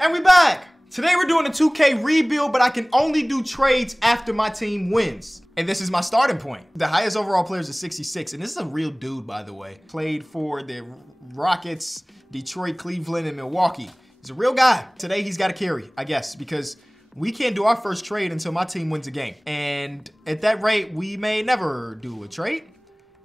And we back. Today we're doing a 2K rebuild, but I can only do trades after my team wins. And this is my starting point. The highest overall players is 66, and this is a real dude, by the way. Played for the Rockets, Detroit, Cleveland, and Milwaukee. He's a real guy. Today he's got to carry, I guess, because we can't do our first trade until my team wins a game. And at that rate, we may never do a trade.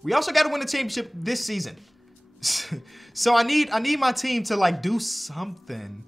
We also got to win the championship this season. so I need I need my team to like do something.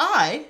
I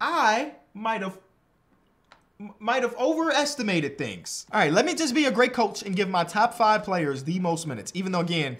I might have might have overestimated things. All right, let me just be a great coach and give my top five players the most minutes, even though again,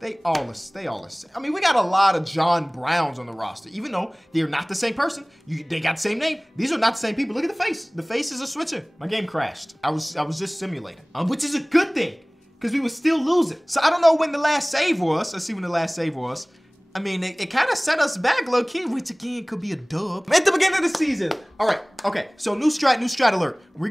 they all they all the same. I mean, we got a lot of John Browns on the roster, even though they're not the same person. You, they got the same name. These are not the same people. Look at the face. The face is a switcher. My game crashed. I was I was just simulating, um, which is a good thing because we were still losing. So I don't know when the last save was. Let's see when the last save was. I mean, it, it kind of set us back low key, which again could be a dub. At the beginning of the season. All right, okay. So new strat, new strat alert. We're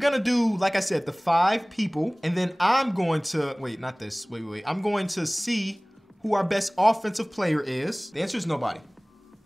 gonna do, like I said, the five people, and then I'm going to, wait, not this, wait, wait, wait. I'm going to see who our best offensive player is. The answer is nobody.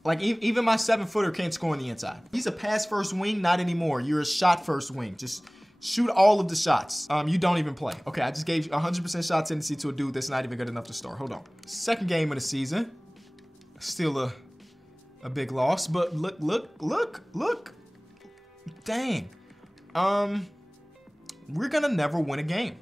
Like, even my seven footer can't score on the inside. He's a pass first wing, not anymore. You're a shot first wing. Just shoot all of the shots. Um, you don't even play. Okay, I just gave you 100% shot tendency to a dude that's not even good enough to start. Hold on. Second game of the season. Still a, a big loss, but look, look, look, look. Dang. Um, we're gonna never win a game.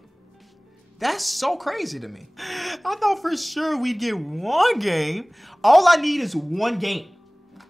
That's so crazy to me. I thought for sure we'd get one game. All I need is one game.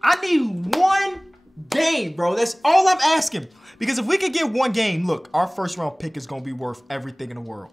I need one game, bro. That's all I'm asking. Because if we could get one game, look, our first round pick is gonna be worth everything in the world.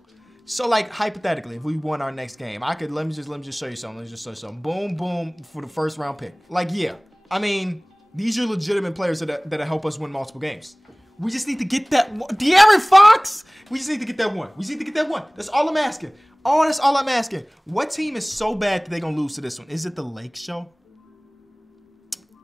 So like hypothetically, if we won our next game, I could let me just let me just show you something. Let me just show you something. Boom, boom for the first round pick. Like yeah, I mean these are legitimate players that that help us win multiple games. We just need to get that. De'Aaron Fox. We just need to get that one. We just need to get that one. That's all I'm asking. Oh, that's all I'm asking. What team is so bad that they're gonna lose to this one? Is it the Lake Show?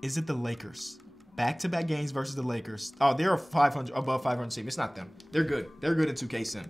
Is it the Lakers? Back-to-back -back games versus the Lakers. Oh, they're a 500 above 500 team. It's not them. They're good. They're good in 2K Sim.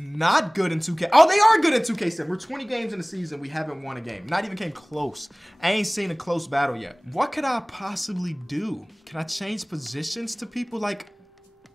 Not good in 2K. Oh, they are good in 2K7. We're 20 games in the season. We haven't won a game. Not even came close. I ain't seen a close battle yet. What could I possibly do? Can I change positions to people? Like,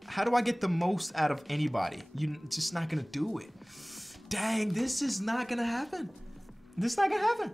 how do I get the most out of anybody? You're just not gonna do it. Dang, this is not gonna happen. This is not gonna happen.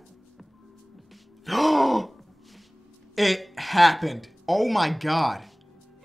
Oh, it happened. Oh my God.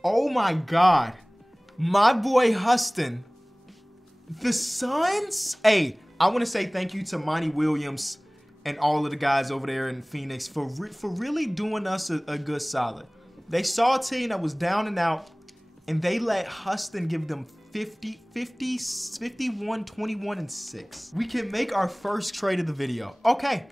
Oh my God. My boy Huston. The Suns? Hey, I want to say thank you to Monty Williams and all of the guys over there in Phoenix for re for really doing us a, a good solid. They saw a team that was down and out, and they let Huston give them 50, 50, 51, 21, and 6. We can make our first trade of the video. Okay.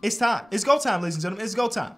It's time. It's go time, ladies and gentlemen. It's go time.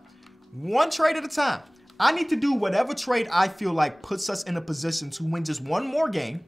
One trade at a time. I need to do whatever trade I feel like puts us in a position to win just one more game,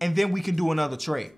and then we can do another trade.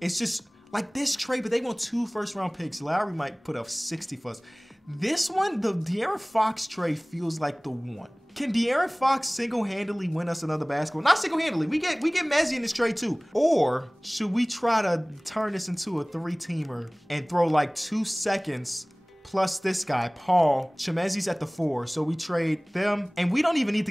It's just like this trade, but they want two first round picks. Lowry might put up 60 for us. This one, the De'Aaron Fox trade feels like the one. Can De'Aaron Fox single-handedly win us another basketball? Not single-handedly. We get we get Mezzi in this trade too. Or should we try to turn this into a three-teamer and throw like two seconds plus this guy, Paul. Chimezie's at the four, so we trade them. And we don't even need to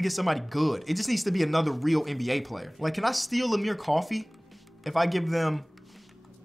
get somebody good. It just needs to be another real NBA player. Like, can I steal Amir Coffey if I give them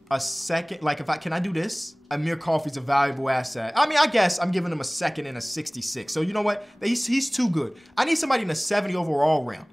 a second? Like, if I, can I do this? Amir Coffey's a valuable asset. I mean, I guess I'm giving him a second and a 66. So you know what? He's, he's too good. I need somebody in a 70 overall round.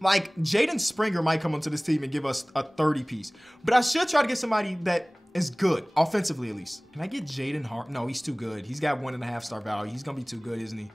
Like, Jaden Springer might come onto this team and give us a 30 piece. But I should try to get somebody that is good, offensively at least. Can I get Jaden Hardy? No, he's too good. He's got one and a half star value. He's gonna be too good, isn't he?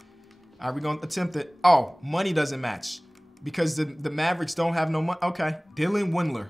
Are we gonna attempt it? Oh, money doesn't match because the, the Mavericks don't have no money. Okay, Dylan Windler.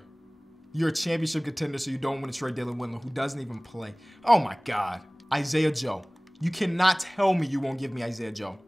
You're a championship contender, so you don't want to trade Dylan Windler, who doesn't even play. Oh my God. Isaiah Joe. You cannot tell me you won't give me Isaiah Joe.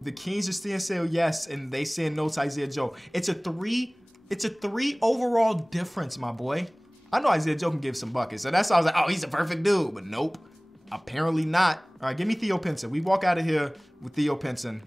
The Kings are still saying yes, and they saying no to Isaiah Joe. It's a three, it's a three overall difference, my boy. I know Isaiah Joe can give some buckets. So that's why I was like, oh, he's a perfect dude. But nope, apparently not. All right, give me Theo Pinson. We walk out of here with Theo Pinson.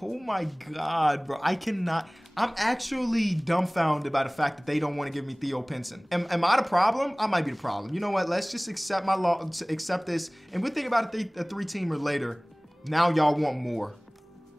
Oh my God, bro. I cannot. I'm actually dumbfounded by the fact that they don't want to give me Theo Pinson. Am, am I the problem? I might be the problem. You know what? Let's just accept my law, accept this, and we'll think about a, th a three-teamer later. Now y'all want more.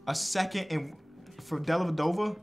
A second and for Dellavedova?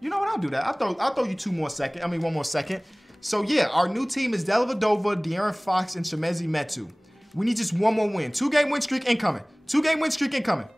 You know what? I'll do that. I'll throw, I'll throw you two more second. I mean, one more second. So yeah, our new team is Dellavedova, De'Aaron Fox, and Chimezie Metu. We need just one more win. Two game win streak incoming. Two game win streak incoming.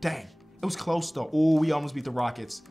Dang. It was close though. Oh, we almost beat the Rockets.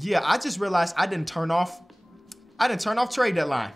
Yeah, I just realized I didn't turn off. I didn't turn off trade deadline.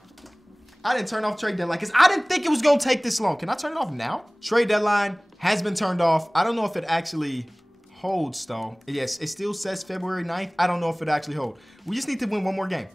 I didn't turn off trade deadline because I didn't think it was gonna take this long. Can I turn it off now? Trade deadline has been turned off. I don't know if it actually holds though. Yes, it still says February 9th. I don't know if it actually holds. We just need to win one more game.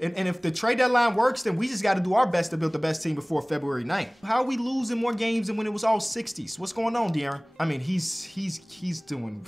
And, and, if the trade deadline works, then we just got to do our best to build the best team before February 9th. How are we losing more games than when it was all 60s? What's going on, De'Aaron? I mean, he's he's he's doing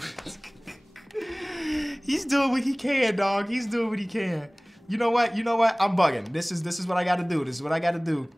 he's doing what he can, dog. He's doing what he can. You know what? You know what? I'm bugging. This is this is what I got to do. This is what I got to do.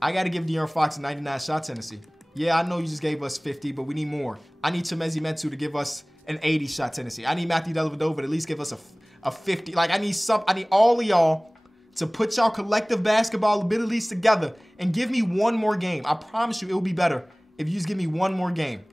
I got to give De'Aaron Fox a 99 shot tendency. Yeah, I know you just gave us 50, but we need more. I need Chimezie Metu to give us an 80 shot tendency. I need Matthew Dellavedova to at least give us a a 50. Like I need some, I need all of y'all to put y'all collective basketball abilities together and give me one more game. I promise you it will be better if you just give me one more game.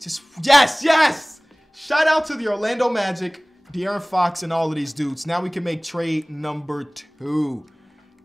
Just, yes, yes! Shout out to the Orlando Magic, De'Aaron Fox, and all of these dudes. Now we can make trade number two.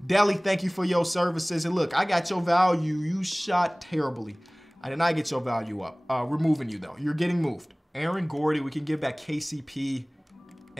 Deli, thank you for your services. And look, I got your value. You shot terribly. I did not get your value up. Uh, we're moving you, though. You're getting moved. Aaron Gordon, we can give back KCP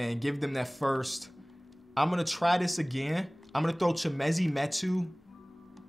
and give them that first. I'm going to try this again. I'm going to throw Chimezie Metu.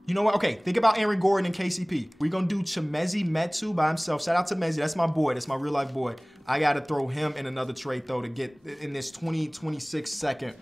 You know what? Okay, think about Aaron Gordon and KCP. We're going to do Chimezie Metu by himself. Shout out to Mezzi. That's my boy. That's my real life boy. I got to throw him in another trade, though, to get in this 20, 26 second.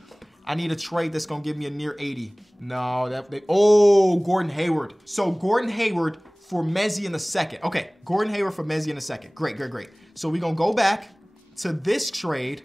I need a trade that's going to give me a near 80. No, that they, oh, Gordon Hayward. So Gordon Hayward for Mezzi in a second. Okay, Gordon Hayward for Mezzi in a second. Great, great, great. So we're going to go back to this trade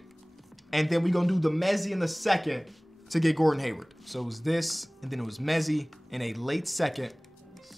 and then we're to do the Mezzi in the second to get Gordon Hayward. So it was this, and then it was Mezzi in a late second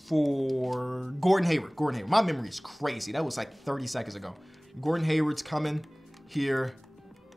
for Gordon Hayward. Gordon Hayward. My memory is crazy. That was like 30 seconds ago. Gordon Hayward's coming here.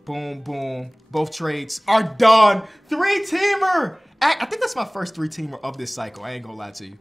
Boom, boom. Both trades are done. Three-teamer. I think that's my first three-teamer of this cycle. I ain't gonna lie to you.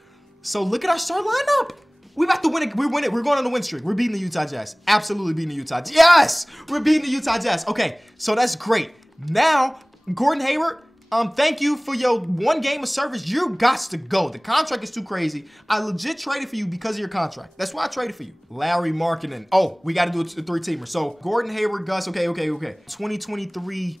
So look at our start lineup. We about to win it. We're winning. We're going on the win streak. We're beating the Utah Jazz. Absolutely beating the Utah Jazz. Yes! We're beating the Utah Jazz. Okay, so that's great. Now, Gordon Hayward, um, thank you for your one game of service. You got to go. The contract is too crazy. I legit traded for you because of your contract. That's why I traded for you. Lauri Markkanen. Oh, we got to do a three-teamer. So Gordon Hayward, Gus. Okay, okay, okay. 2023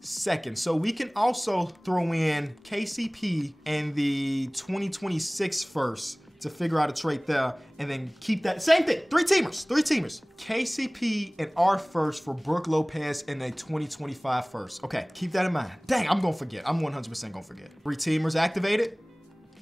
second. So we can also throw in KCP and the 2026 first to figure out a trade there and then keep that. Same thing, three teamers, three teamers. KCP and our first for Brook Lopez and a 2025 first. Okay, keep that in mind. Dang, I'm gonna forget. I'm 100% gonna forget. Three teamers activated.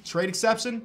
Trade exception.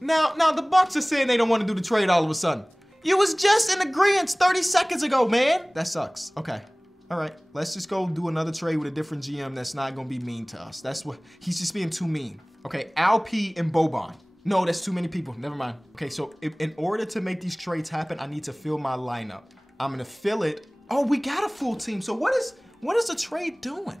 Now, now the Bucks are saying they don't want to do the trade all of a sudden. You was just in agreement 30 seconds ago, man. That sucks. Okay. All right, let's just go do another trade with a different GM that's not gonna be mean to us. That's what he's just being too mean. Okay, Alp and Boban. No, that's too many people. Never mind. Okay, so if, in order to make these trades happen, I need to fill my lineup. I'm gonna fill it. Oh, we got a full team. So what is what is the trade doing?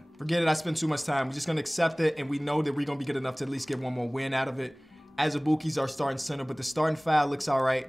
Forget it. I spent too much time. We're just gonna accept it, and we know that we're gonna be good enough to at least get one more win out of it. Azubuike's our starting center, but the starting five looks all right.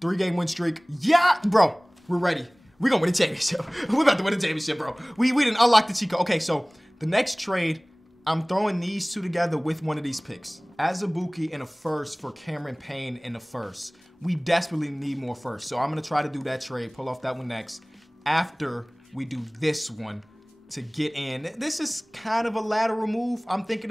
Three game win streak. Yeah, bro, we're ready. We're gonna win the championship. we're about to win the championship, bro. We we didn't unlock the Chico. Okay, so the next trade I'm throwing these two together with one of these picks. Azubuike and a first for Cameron Payne in the first. We desperately need more first. So I'm going to try to do that trade, pull off that one next after we do this one to get in. This is kind of a lateral move. I'm thinking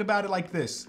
about it like this.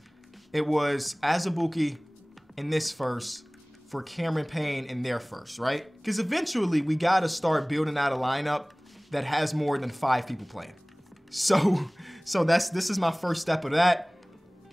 It was Azubuike in this first for Cameron Payne in their first, right? Because eventually we got to start building out a lineup that has more than five people playing. So so that's this is my first step of that.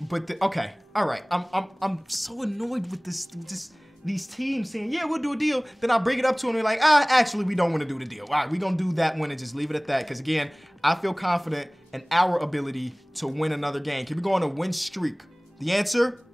But the, okay, all right. I'm I'm I'm so annoyed with this just these teams saying, yeah, we'll do a deal. Then I bring it up to them and they're like, ah, actually, we don't want to do the deal. All right, we're going to do that one and just leave it at that. Because again, I feel confident in our ability to win another game. Can we go on a win streak? The answer,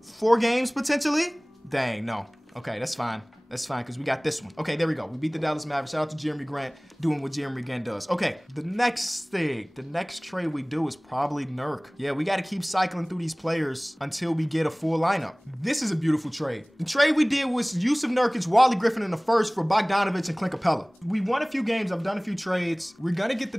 four games potentially? Dang, no. Okay, that's fine. That's fine, because we got this one. Okay, there we go. We beat the Dallas Mavericks. Shout out to Jerami Grant doing what Jerami Grant does. Okay, the next thing, the next trade we do is probably Nurk. Yeah, we got to keep cycling through these players until we get a full lineup. This is a beautiful trade. The trade we did was Jusuf Nurkic, Wally Griffin in the first for Bogdanovich and Clint Capela. We won a few games. I've done a few trades. We're going to get the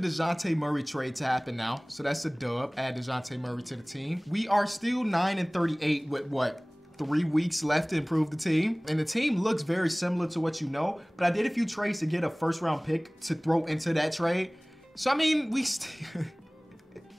DeJounte Murray trade to happen now. So that's a dub. Add DeJounte Murray to the team. We are still 9 and 38 with what? Three weeks left to improve the team. And the team looks very similar to what you know, but I did a few trades to get a first round pick to throw into that trade. So, I mean, we still...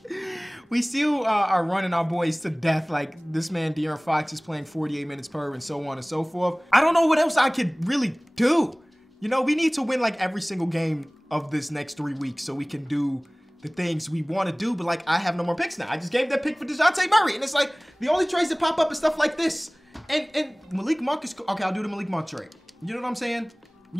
we still uh, are running our boys to death. Like this man, De'Aaron Fox, is playing 48 minutes per and so on and so forth. I don't know what else I could really do. You know, we need to win like every single game of this next three weeks so we can do the things we want to do, but like I have no more picks now. I just gave that pick for DeJounte Murray. And it's like the only trades that pop up is stuff like this. And and Malik Monk is okay, I'll do the Malik Monk trade. You know what I'm saying? We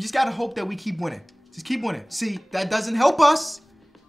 just gotta hope that we keep winning. Just keep winning. See, that doesn't help us.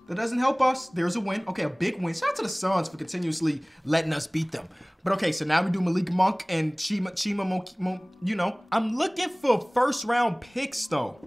That doesn't help us. There's a win. Okay, a big win. Shout out to the Suns for continuously letting us beat them. But okay, so now we do Malik Monk and Chima, Chima, Mo, you know. I'm looking for first round picks though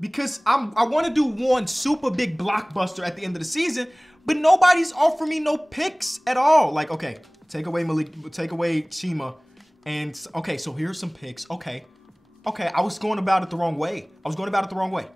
because I'm I want to do one super big blockbuster at the end of the season, but nobody's offering me no picks at all. Like, okay, take away Malik, take away Chima, and okay, so here's some picks. Okay, okay, I was going about it the wrong way. I was going about it the wrong way.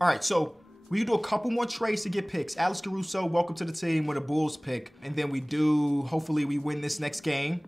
All right, so we do a couple more trades to get picks. Alex Caruso, welcome to the team with a Bulls pick, and then we do. Hopefully, we win this next game.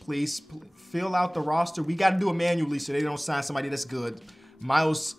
Please, please fill out the roster. We got to do it manually so they don't sign somebody that's good. Miles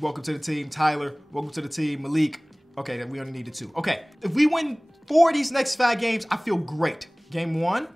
welcome to the team. Tyler, welcome to the team. Malik, okay, we only needed two. Okay, if we win four of these next five games, I feel great. Game one,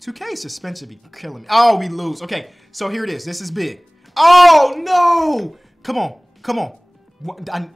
2K suspension be killing me. Oh, we lose. Okay, so here it is. This is big. Oh, no! Come on, come on. What, I,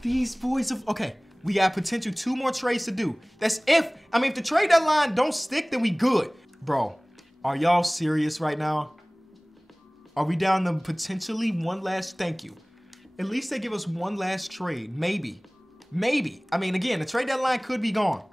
these boys of, okay, we got potential two more trades to do. That's if, I mean, if the trade deadline don't stick, then we good. Bro, are y'all serious right now? Are we down to potentially one last thank you? At least they give us one last trade. Maybe. Maybe. I mean, again, the trade deadline could be gone.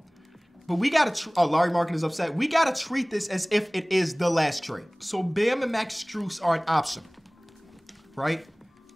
But we got to, oh, Lauri Markkanen is upset. We got to treat this as if it is the last trade. So Bam and Max Strus are an option, right?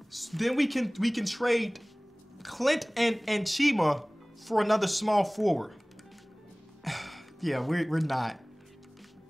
So then we can we can trade Clint and, and Chima for another small forward. yeah, we're, we're not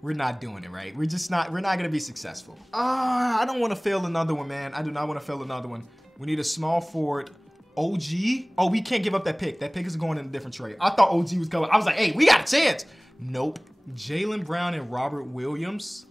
we're not doing it right. We're just not, we're not gonna be successful. Ah, uh, I don't wanna fail another one, man. I do not wanna fail another one. We need a small forward. OG? Oh, we can't give up that pick. That pick is going in a different trade. I thought OG was coming. I was like, hey, we got a chance. Nope. Jaylen Brown and Robert Williams.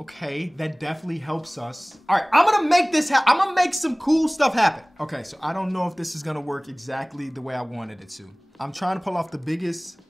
Okay, that definitely helps us. All right, I'm gonna make this happen. I'm gonna make some cool stuff happen. Okay, so I don't know if this is gonna work exactly the way I wanted it to. I'm trying to pull off the biggest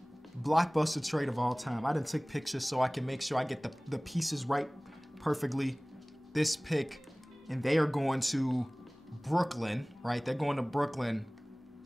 blockbuster trade of all time. I didn't take pictures so I can make sure I get the, the pieces right perfectly. This pick, and they are going to Brooklyn, right? They're going to Brooklyn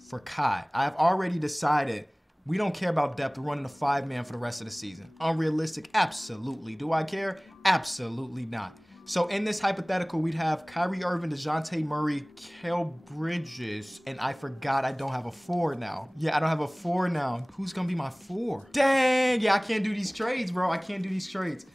for Kai. I've already decided we don't care about depth. We're running a five man for the rest of the season. Unrealistic? Absolutely. Do I care? Absolutely not. So in this hypothetical, we'd have Kyrie Irving, DeJounte Murray, Kel Bridges, and I forgot I don't have a four now. Yeah, I don't have a four now. Who's gonna be my four? Dang, yeah, I can't do these trades, bro. I can't do these trades.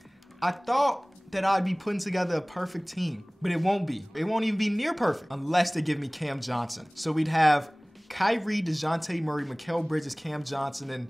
I thought that I'd be putting together a perfect team, but it won't be. It won't even be near perfect unless they give me Cam Johnson. So we'd have Kyrie, DeJounte Murray, Mikal Bridges, Cam Johnson, and,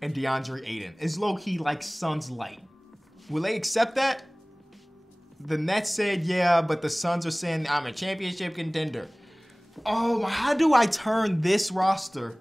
and DeAndre Ayton. It's low-key like Suns light. Will they accept that? The Nets said, yeah, but the Suns are saying, I'm a championship contender. Oh, how do I turn this roster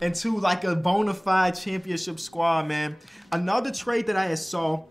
into like a bona fide championship squad, man? Another trade that I saw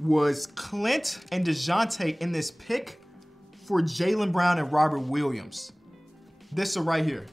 was Clint and DeJounte in this pick for Jaylen Brown and Robert Williams. This right here.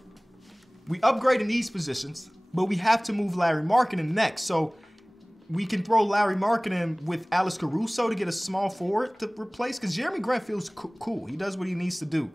We upgrade in these positions, but we have to move Lauri Markkanen next. So we can throw Lauri Markkanen with Alex Caruso to get a small forward to replace because Jerami Grant feels co cool. He does what he needs to do.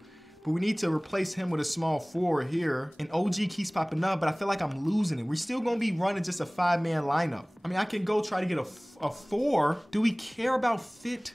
But we need to replace him with a small forward here. And OG keeps popping up, but I feel like I'm losing it. We're still going to be running just a five-man lineup. I mean, I can go try to get a, a four. Do we care about fit?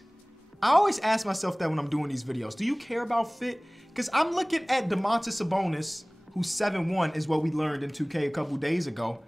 I always ask myself that when I'm doing these videos. Do you care about fit? Because I'm looking at Domantas Sabonis, who's 7-1 is what we learned in 2K a couple days ago.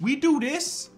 We do this,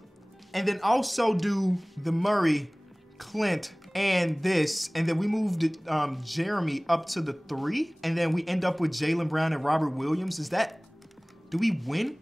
and then also do the Murray, Clint, and this, and then we moved um, Jerami up to the three, and then we end up with Jaylen Brown and Robert Williams. Is that, do we win?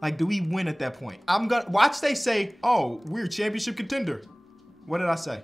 Like, do we win at that point? I'm gonna, watch they say, oh, we're championship contender. What did I say?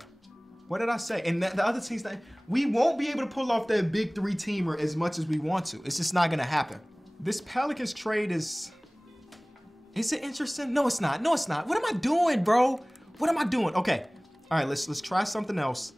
What did I say? And the, the other teams that we won't be able to pull off that big three teamer as much as we want to. It's just not gonna happen. This Pelicans trade is, is it interesting? No, it's not. No, it's not. What am I doing, bro? What am I doing? Okay. All right, let's let's try something else.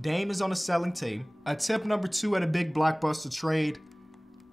Dame is on a selling team. Attempt number two at a big blockbuster trade.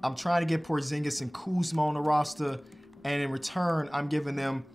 I'm trying to get Porzingis and Kuzma on the roster. And in return, I'm giving them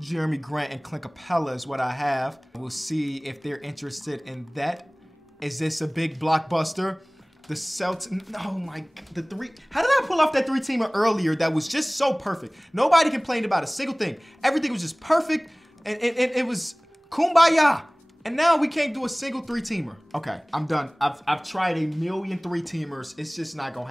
Jerami Grant and Clint Capela is what I have. We'll see if they're interested in that. Is this a big blockbuster? The Celtics, oh my, the three, how did I pull off that three-teamer earlier that was just so perfect? Nobody complained about a single thing. Everything was just perfect, and, and, and it was kumbaya. And now we can't do a single three-teamer. Okay, I'm done. I've, I've tried a million three-teamers. It's just not gonna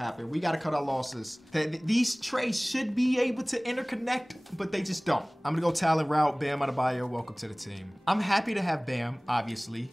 happen. We gotta cut our losses. these trades should be able to interconnect, but they just don't. I'm gonna go talent route. Bam Adebayo, welcome to the team. I'm happy to have Bam, obviously.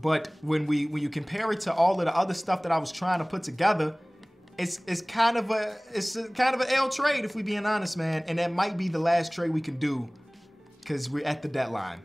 But when we when you compare it to all of the other stuff that I was trying to put together, it's it's kind of a it's a, kind of an L trade if we being honest, man. And that might be the last trade we can do because we're at the deadline.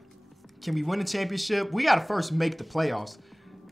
Can we win the championship? We got to first make the playoffs.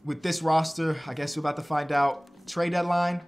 With this roster, I guess we're about to find out. Trade deadline.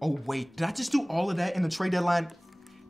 Oh, wait. Did I just do all of that in the trade deadline?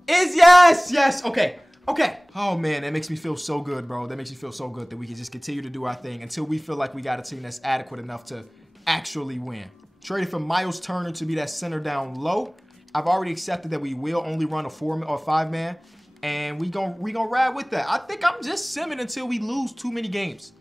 Is yes, yes. Okay, okay. Oh, man, that makes me feel so good, bro. That makes me feel so good that we can just continue to do our thing until we feel like we got a team that's adequate enough to actually win. Traded for Miles Turner to be that center down low. I've already accepted that we will only run a four or five man and we gon' we gonna ride with that. I think I'm just simming until we lose too many games.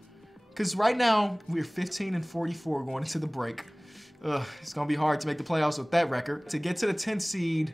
Cause right now we're 15 and 44 going into the break. Ugh, it's gonna be hard to make the playoffs with that record. To get to the 10th seed,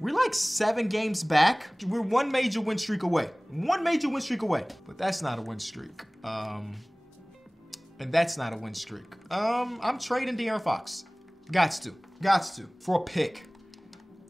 we're like seven games back. We're one major win streak away. One major win streak away. But that's not a win streak. Um, and that's not a win streak. Um, I'm trading De'Aaron Fox. Gots to. Gots to. For a pick.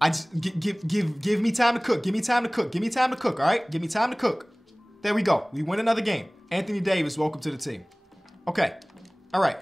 I just give, give give give me time to cook. Give me time to cook. Give me time to cook. All right, give me time to cook. There we go. We win another game. Anthony Davis, welcome to the team. Okay, all right.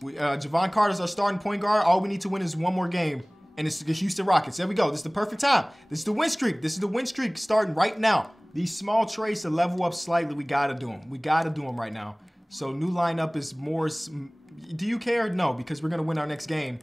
We, uh, Jevon Carter's our starting point guard. All we need to win is one more game, and it's the Houston Rockets. There we go. This is the perfect time. This is the win streak. This is the win streak starting right now. These small trades to level up slightly, we gotta do them. We gotta do them right now. So new lineup is more. Do you care? No, because we're gonna win our next game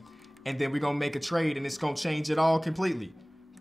and then we're gonna make a trade and it's gonna change it all completely.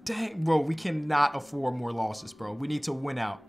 Dang, bro, we cannot afford more losses, bro. We need to win out.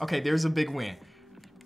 Okay, there's a big win.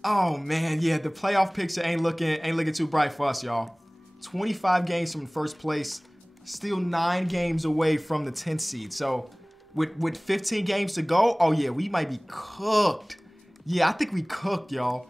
Oh man, yeah, the playoff picture ain't looking ain't looking too bright for us, y'all. 25 games from first place, still nine games away from the 10th seed. So with with 15 games to go, oh yeah, we might be cooked. Yeah, I think we cooked, y'all.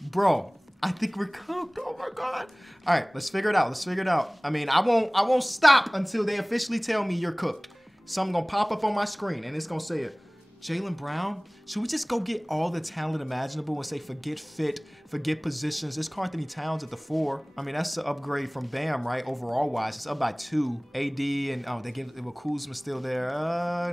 Bro, I think we're cooked. Oh my god. All right, let's figure it out. Let's figure it out. I mean, I won't I won't stop until they officially tell me you're cooked. Something gonna pop up on my screen and it's gonna say it. Jaylen Brown? Should we just go get all the talent imaginable and say forget fit, forget positions? There's Karl-Anthony Towns at the four. I mean, that's the upgrade from Bam, right? Overall wise, it's up by two. AD and oh, they give well, Kuzma still there. Uh,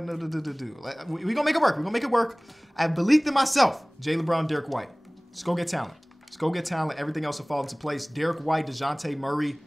no, no, no, no, no. We, we gonna make it work. We're gonna make it work. I believed in myself. Jaylen Brown, Derrick White. Let's go get talent. Let's go get talent. Everything else will fall into place. Derrick White, DeJounte Murray.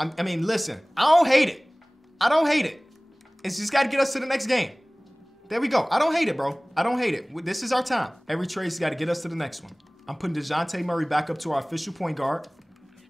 I, I mean, listen, I don't hate it. I don't hate it. It's just got to get us to the next game. There we go. I don't hate it, bro. I don't hate it. This is our time. Every trade's got to get us to the next one. I'm putting DeJounte Murray back up to our official point guard.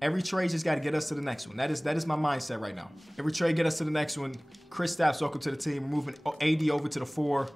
Every trade just got to get us to the next one. That is that is my mindset right now. Every trade get us to the next one. Kristaps, welcome to the team. We're moving AD over to the four.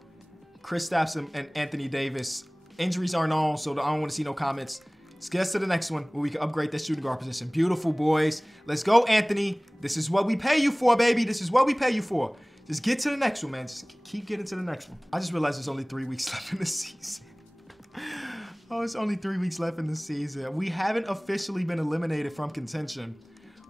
Kristaps and, and Anthony Davis. Injuries aren't on, so I don't want to see no comments. Let's get us to the next one where we can upgrade that shooting guard position. Beautiful, boys. Let's go, Anthony. This is what we pay you for, baby. This is what we pay you for. Just get to the next one, man. Just keep getting to the next one. I just realized there's only three weeks left in the season. oh, it's only three weeks left in the season. We haven't officially been eliminated from contention.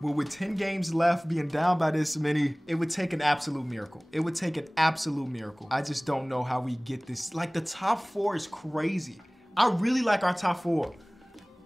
But with 10 games left, being down by this many, it would take an absolute miracle. It would take an absolute miracle. I just don't know how we get this. Like, the top four is crazy. I really like our top four.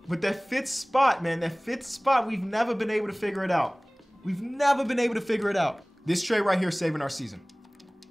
But that fifth spot, man, that fifth spot, we've never been able to figure it out. We've never been able to figure it out. This trade right here saving our season.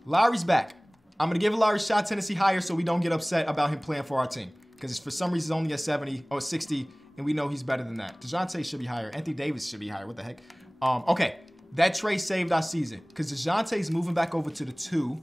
Lowry's back. I'm going to give Lowry shot tendency higher so we don't get upset about him playing for our team. Because for some reason he's only at 70 or 60 and we know he's better than that. DeJounte should be higher. Anthony Davis should be higher. What the heck? Um, okay, that trade saved our season because DeJounte's moving back over to the two,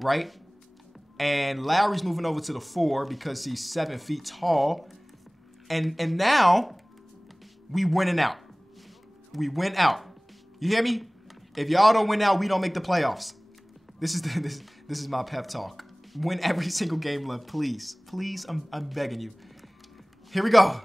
right? And Lowry's moving over to the four because he's seven feet tall. And and now we winning out. We win out. You hear me? If y'all don't win out, we don't make the playoffs. This is the, this this is my pep talk. Win every single game left, please. Please, I'm I'm begging you. Here we go.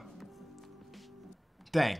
Dang.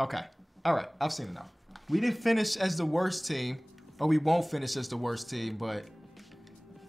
Okay. All right. I've seen enough. We didn't finish as the worst team, or we won't finish as the worst team, but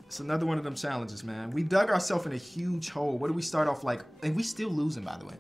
it's another one of them challenges, man. We dug ourselves in a huge hole. What do we start off like? And we still losing, by the way.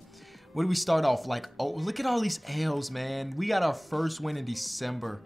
What do we start off like? Oh, look at all these L's, man. We got our first win in December.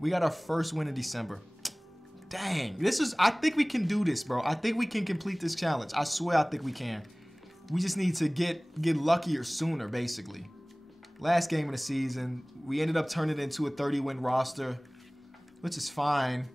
We got our first win in December. Dang, this is, I think we can do this, bro. I think we can complete this challenge. I swear I think we can. We just need to get get luckier sooner, basically. Last game of the season, we ended up turning into a 30-win roster, which is fine.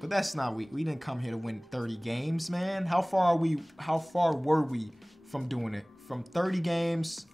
But that's not we. We didn't come here to win 30 games, man. How far are we? How far were we from doing it? From 30 games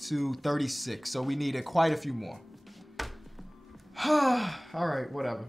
to 36. So we needed quite a few more. All right, whatever.